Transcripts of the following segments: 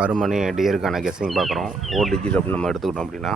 ஆறு மணி டியருக்கான கெஸ்ஸிங் பார்க்குறோம். ஃபோர் டிஜிட் அப்படி நம்ம எடுத்துக்கிட்டோம் அப்படின்னா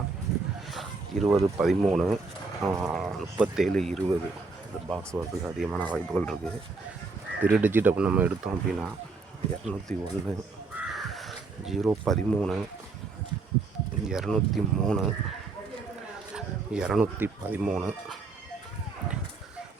இருபது பதிமூணு முப்பத்தேழு இருபது. இந்த பாக்ஸ் வரதுக்கு அதிகமான வாய்ப்புகள் இருக்குது திரு டிஜிட் அப்படி நம்ம எடுத்தோம் அப்படின்னா இரநூத்தி ஒன்று ஜீரோ பதிமூணு இரநூத்தி மூணு இரநூத்தி பதிமூணு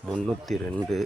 முந்நூற்றி ரெண்டு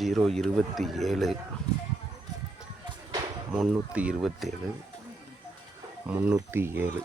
ஜீரோ இருபத்தி ஏழு முந்நூற்றி இருபத்தேழு முந்நூற்றி ஏழு.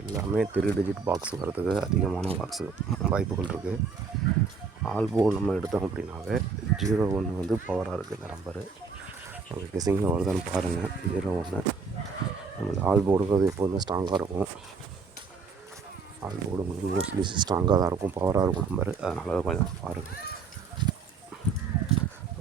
எல்லாமே த்ரீ டிஜிட் பாக்ஸ் வர்றதுக்கு அதிகமான பாக்ஸு வாய்ப்புகள் இருக்குது ஆல்போ நம்ம எடுத்தோம் அப்படின்னாவே ஜீரோ ஒன்று வந்து பவராக இருக்குது இந்த நம்பரு உங்களுக்கு கெஸிங்கில் வருதான்னு பாருங்கள் ஜீரோ ஒன்று நம்மளது ஆல்போ எடுக்கிறது எப்போதுமே ஸ்ட்ராங்காக இருக்கும். ஆல் மோஸ்ட்லி ஸ்ட்ராங்காக தான் இருக்கும். பவராக இருக்கும் நம்பரு அதனால் கொஞ்சம் பாருங்கள்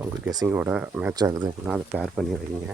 உங்கள் கெஸிங்கோட மேட்ச் ஆகுது அப்படின்னா அதை பேர் பண்ணி வைங்க.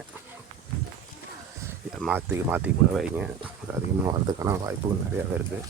இதை மாற்றி மாற்றி கூட வைங்க. அது அதிகமாக வர்றதுக்கான வாய்ப்புகள் நிறையாவே இருக்குது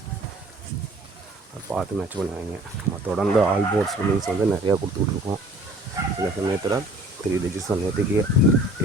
அதை பார்த்து மேட்ச் பண்ணி வைங்க. நம்ம தொடர்ந்து ஆல் போர்ட்ஸ் வின்னிங்ஸ் வந்து நிறையா கொடுத்துட்ருக்கோம் இந்த சமயத்தில் த்ரீ டிஜிட்ஸ் நேற்றுக்கு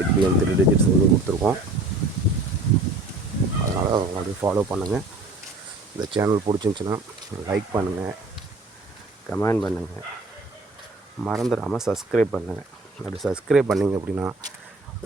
எட்பிஎம் த்ரீ டிஜிட்ஸ் வந்து கொடுத்துருக்கோம். அதனால் அப்படியே ஃபாலோ பண்ணுங்கள் இந்த சேனல் பிடிச்சிருந்துச்சின்னா லைக் பண்ணுங்கள் கமெண்ட் பண்ணுங்கள் மறந்துடாமல் சப்ஸ்கிரைப் பண்ணுங்கள் அப்படி சப்ஸ்கிரைப் பண்ணிங்க அப்படின்னா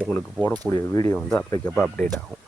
உங்களுக்கு போடக்கூடிய வீடியோ வந்து அப்போக்கப்போ அப்டேட் ஆகும்.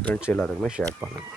ஃப்ரெண்ட்ஸ் எல்லாத்துக்குமே ஷேர் பண்ணுங்கள்